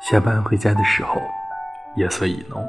下班回家的时候，夜色已浓，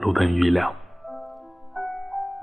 路灯愈亮。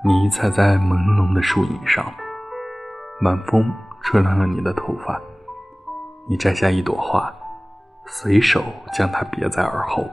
你踩在朦胧的树影上，晚风吹乱了你的头发。你摘下一朵花，随手将它别在耳后。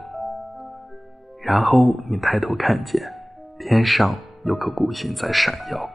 然后你抬头看见，天上有颗孤星在闪耀。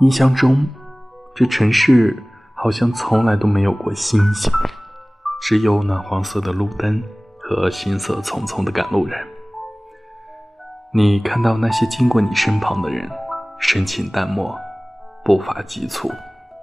印象中，这城市好像从来都没有过星星。只有暖黄色的路灯和行色匆匆的赶路人。你看到那些经过你身旁的人，神情淡漠，步伐急促，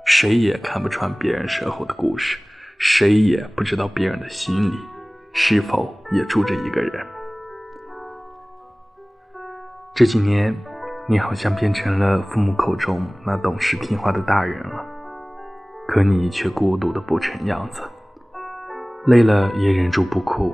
谁也看不穿别人身后的故事，谁也不知道别人的心里是否也住着一个人。这几年，你好像变成了父母口中那懂事听话的大人了，可你却孤独的不成样子。累了也忍住不哭，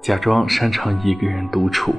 假装擅长一个人独处，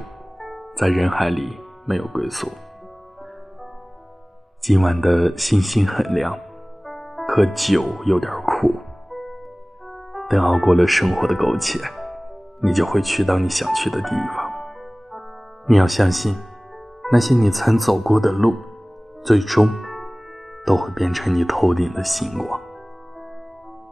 在人海里没有归宿。今晚的星星很亮，可酒有点苦。等熬过了生活的苟且，你就会去到你想去的地方。你要相信，那些你曾走过的路，最终都会变成你头顶的星光。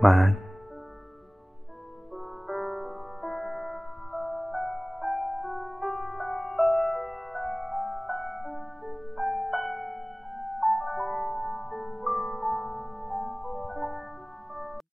晚安。